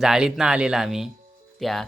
जाळीतनं आलेला आम्ही त्या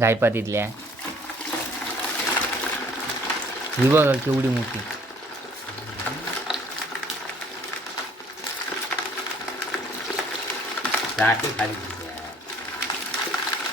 गायपातीतल्या. ही बघा केवढी मोठी.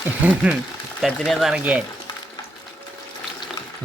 कचऱ्यासारखी आहे.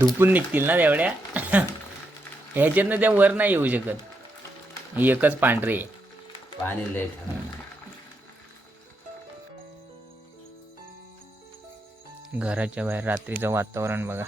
धुपून निघतील ना तेवढ्या? ह्याच्यातनं त्या वर नाही येऊ शकत. ही एकच पांढरी आहे. पाणी लय घराच्या बाहेर रात्रीचं वातावरण बघा.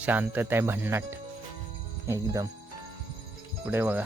शांतता आहे भन्नाट. एकदम. पुढे बघा.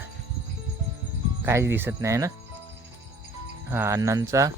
काहीच दिसत नाही ना? हा अण्णांचा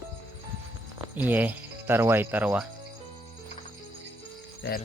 ये तरवा आहे तरवा. तर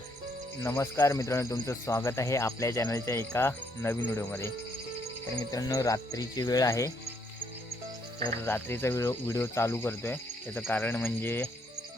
नमस्कार मित्रांनो तुमचं स्वागत आहे आपल्या चॅनलच्या एका नवीन व्हिडिओमध्ये. तर मित्रांनो रात्रीची वेळ आहे. तर रात्रीचा व्हिडिओ व्हिडिओ चालू करतो आहे त्याचं कारण म्हणजे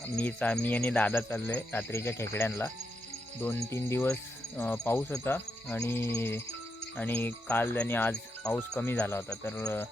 मी चा मी आणि दादा चाललो आहे रात्रीच्या खेकड्यांना दोन तीन दिवस पाऊस होता आणि आणि काल आणि आज पाऊस कमी झाला होता. तर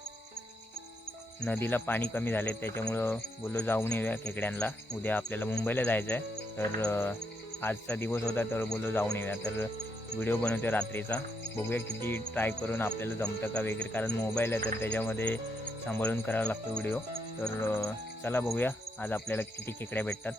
नदीला पाणी कमी झाले त्याच्यामुळं बोललो जाऊन येऊया खेकड्यांना उद्या आपल्याला मुंबईला जायचं आहे तर आजचा दिवस होता तर बोललो जाऊन येऊया. तर व्हिडिओ बनवतो रात्रीचा. बघूया किती ट्राय करून आपल्याला जमतं का वगैरे. कारण मोबाईल आहे तर त्याच्यामध्ये सांभाळून करावा लागतो व्हिडिओ. तर चला बघूया. आज आपल्याला किती खेकड्या भेटतात.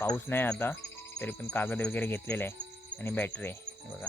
पाऊस नाही आता तरी पण कागद वगैरे घेतलेला आहे. आणि बॅटरी आहे. बघा.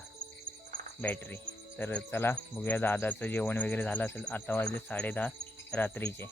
बॅटरी तर चला बघूया दादाचं जेवण वगैरे झालं असेल आता वाजले साडेदहा रात्रीचे.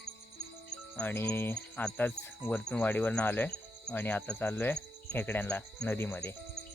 आणि आताच वरतून वाडीवरनं आलो आहे आणि आता चाललो आहे खेकड्यांना नदीमध्ये.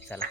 चला.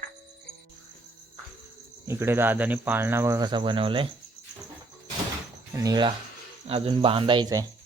इकडे दादाने पाळणा बघा कसा बनवला आहे निळा. अजून बांधायचा आहे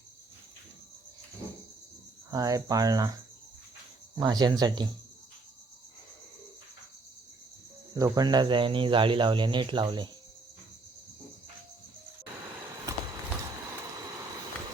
आहे पाळणा माशांसाठी. लोखंडाचा आहे आणि जाळी लावली नेट लावले.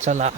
चला.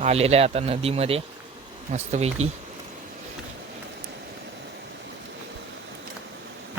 आलेलं आहे आता नदीमध्ये मस्तपैकी.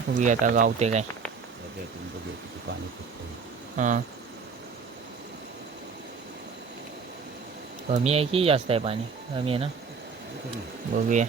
बघूया आता गावते काय. हां. कमी आहे की जास्त आहे पाणी कमी आहे ना बघूया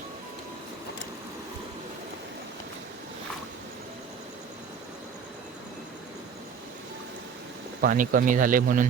पाणी कमी झाले म्हणून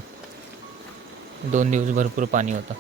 दोन दिवस भरपूर पाणी होतं.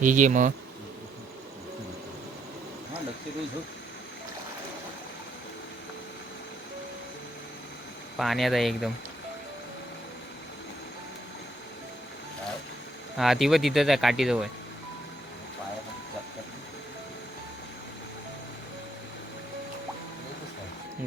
ही घे मग. हा, पाण्यात आहे एकदम. हा ती व तिथंच आहे काठीजवळ.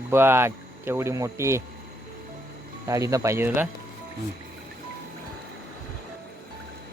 बघ केवढी मोठी गाडी तर पाहिजे तुला.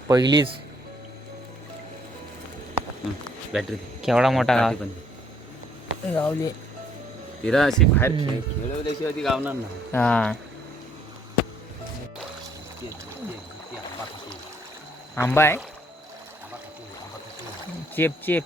पहिलीच. बॅटरी. केवढा मोठा गाव. गावली. तिला अशी बाहेर खेळवल्याशिवाय ती गावणार नाही. हा. आंबा खाते. आंबा आहे आंबा खाते, आंबा खाते. चेप चेप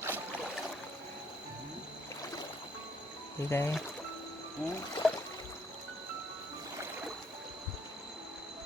ठीक आहे हं?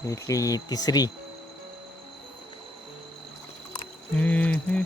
भेटली तिसरी हम्म, हम्म.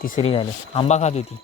तिसरी झाली आंबा खात होती.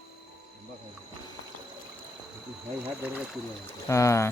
हां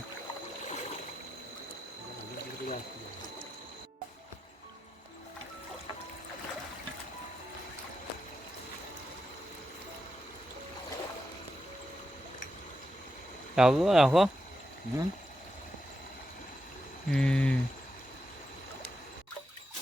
हं? हम्म.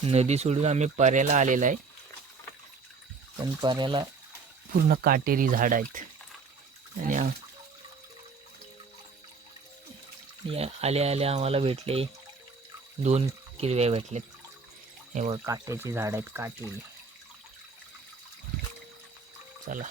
नदी सोडून आम्ही पर्याला आलेला आहे पण पर्याला पूर्ण काटेरी झाड आहेत. आणि आ- या आल्या आल्या आम्हाला भेटले. दोन किरव्या भेटलेत. हे बघ काट्याची झाड आहेत काटे चला.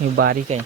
हे बारीक आहे.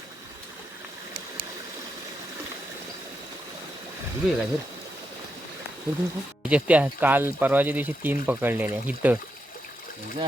त्याच्यात त्या काल परवाच्या दिवशी तीन पकडलेले इथं.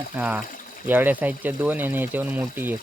हा. एवढ्या साईजच्या दोन आहे आणि ह्याच्यावर मोठी एक.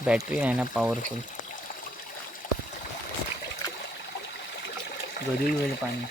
बॅटरी आहे ना पॉवरफुल गजूळ होईल पाणी.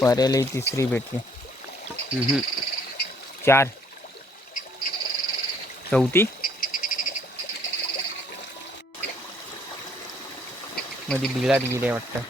पर्याला तिसरी भेटली चार. चौथी. मध्ये बिळात गेले वाटतं.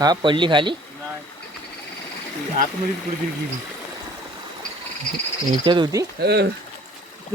हा पडली खाली? आतमध्ये कुठे गेली. ह्याच्यात होती?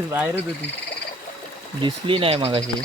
बाहेरच होती. दिसली नाही मगाशी.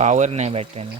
पॉवर नाही बॅटरीला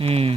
हम्म.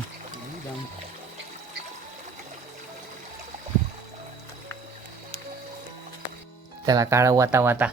त्याला काळा वाता वाता.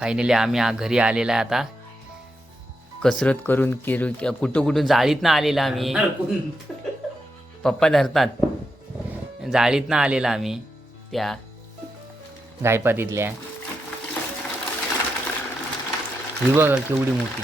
फायनली आम्ही आ- घरी आलेला आहे आता. कसरत करून किरू कुठं कुठून जाळीतनं आलेला आम्ही. पप्पा धरतात. जाळीतनं आलेला आम्ही त्या गायपातीतल्या. ही बघा केवढी मोठी?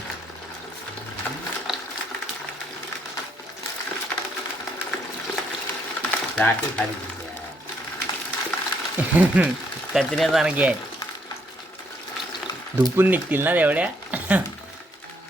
कचऱ्यासारखी आहे धुपून निघतील ना तेवढ्या?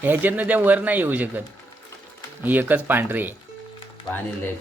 ह्याच्यातनं त्या वर नाही येऊ शकत. ही एकच पांढरी आहे. पाणी लय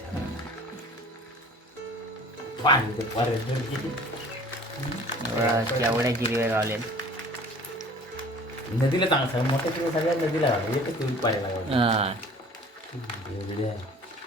पाणी केवढ्या गिरव्या गावल्या नदीला चांगलं मोठ्या किंवा सगळ्या नदीला घालू एकच तेवढी पाणी लागलं. हा.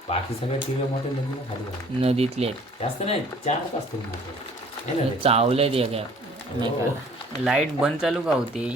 बाकी सगळ्या टिव्या मोठ्या नदीला खाली घालू नदीतले. जास्त नाही चारच असतील मोठे है? चावले ते. काय लाइट बंद चालू का होती?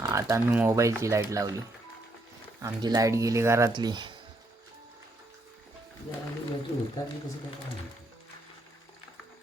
आता आम्ही मोबाईलची लाइट लावली. आमची लाइट गेली घरातली. मोठी.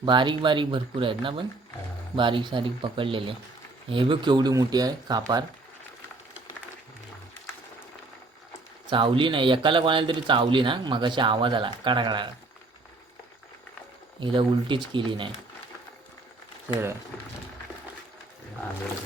बारीक बारीक भरपूर आहेत ना पण? हा. बारीक सारीक पकडलेले. हे बघ केवढी मोठी आहे कापार. चावली नाही एकाला कोणाला तरी चावली ना मगाशी आवाज आला काढा काढा. हिला उलटीच केली नाही. तर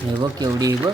हे बघ केवढी हे बघ.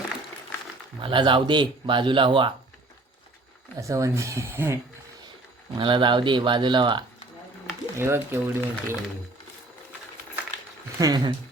मला जाऊ दे बाजूला व्हा. असं म्हणजे मला जाऊ दे बाजूला व्हा. हे बघ केवढी मोठी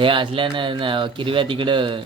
हे असल्यानं किरव्या तिकडं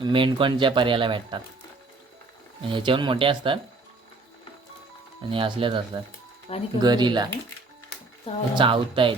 मेंढकोणच्या पर्याला भेटतात. ह्याच्याहून मोठे असतात. आणि असल्याच असतात. गरीला. चावतायत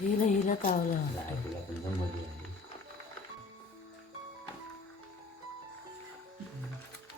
हिला हिला चावला लाईटीला पण जमत नाही.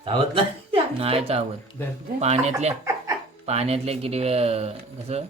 चावत नाही? नाही चावत. पाण्यातल्या पाण्यातल्या किरव्या कसं?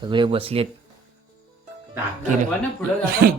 सगळे बसलेत.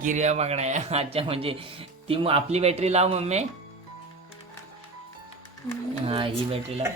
किरव्या मागण्या. अच्छा म्हणजे ती मग आपली बॅटरी लाव मम्मी. हा ही बॅटरी लाव.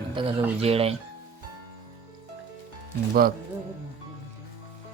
आता कसं उजेड आहे. बघ.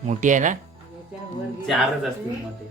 मोठी आहे ना? चारच असतील मोठे.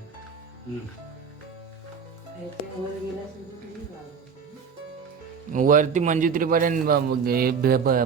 वरती मंजुत्रीपर्यंत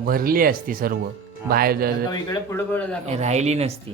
भरली असती सर्व. बाहेर ज- इकडे पुढे पुढे राहिली नसती.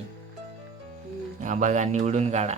हा बघा निवडून काढा.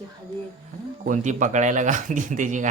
खाली कोणती पकडायला गावती त्याची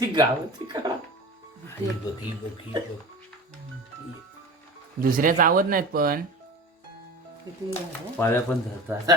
ती गाव ती काढा. बघ ही बघ ही बघ. दुसऱ्या चावत नाहीत पण. किती झालं? पाव्या पण धरतात.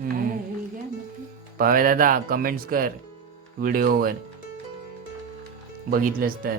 हम्म. ही घ्या मोठी. पावे दादा कमेंट्स कर. व्हिडिओवर बघितलंस तर.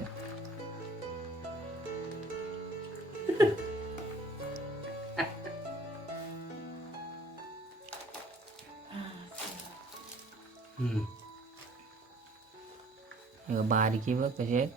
बारकी बघ कसे आहेत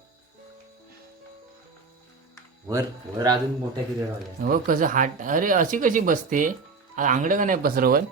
वर वर अजून मोठ्या किती हो कसं हाट अरे अशी कशी बसते? आंगडं का नाही पसरवत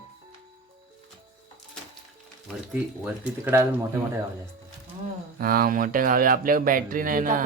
वरती वरती तिकडे अजून मोठ्या मोठ्या गावले असतात हा. मोठ्या गावी. आपल्या बॅटरी नाही ना.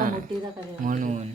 म्हणून.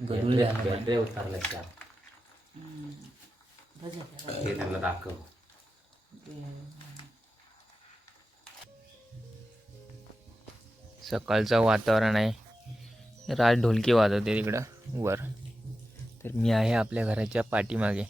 बॅटरी उतरल्या त्या. हे त्यांना दाखव. सकाळचं वातावरण आहे. राज ढोलकी वाजवते तिकडं वर. तर मी आहे आपल्या घराच्या पाठीमागे.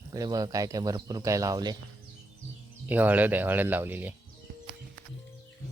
इकडे बघा काय काय भरपूर काय लावले. हे हळद आहे हळद लावलेली आहे.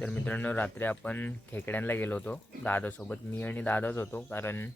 तर मित्रांनो रात्री आपण खेकड्यांना गेलो होतो दादासोबत. मी आणि दादाच होतो कारण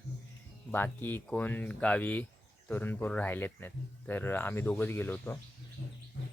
बाकी कोण गावी तरुण पोरं राहिलेत नाहीत. तर आम्ही दोघंच गेलो होतो.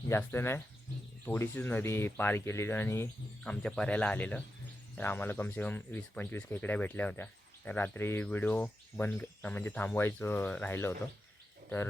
जास्त नाही. थोडीशीच नदी पार केलेली आणि आमच्या पर्याला आलेलं. तर आम्हाला कमसे कम वीस पंचवीस खेकड्या भेटल्या होत्या. तर रात्री व्हिडिओ बंद म्हणजे थांबवायचं राहिलं होतं. तर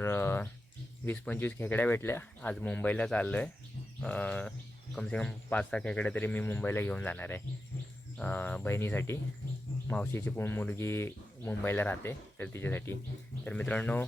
वीस पंचवीस खेकड्या भेटल्या. आज मुंबईला चाललो आहे कमसे कम पाच सहा खेकड्या तरी मी मुंबईला घेऊन जाणार आहे. बहिणीसाठी. मावशीची पण मुलगी मुंबईला राहते तर तिच्यासाठी. तर मित्रांनो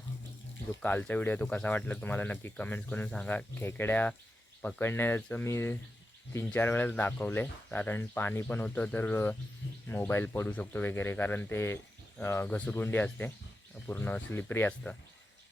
जो कालचा व्हिडिओ तो कसा वाटला तुम्हाला? नक्की कमेंट्स करून सांगा. खेकड्या पकडण्याचं मी तीन चार वेळेस दाखवले. कारण पाणी पण होतं तर मोबाईल पडू शकतो वगैरे. कारण ते घसरगुंडी असते. पूर्ण स्लिपरी असतं.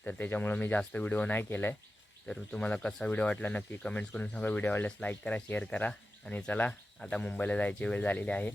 तर त्याच्यामुळं मी जास्त व्हिडिओ नाही केला आहे तर तुम्हाला कसा व्हिडिओ वाटला नक्की कमेंट्स करून सांगा. व्हिडिओ आवडल्यास लाईक करा शेअर करा. आणि चला आता मुंबईला जायची वेळ झालेली आहे.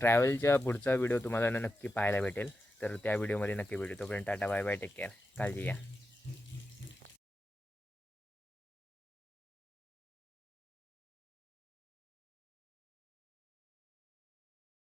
ट्रॅव्हलच्या पुढचा व्हिडिओ तुम्हाला नक्की पाहायला भेटेल. तर त्या व्हिडिओमध्ये नक्की भेटू. तोपर्यंत tata bye bye take care काळजी घ्या.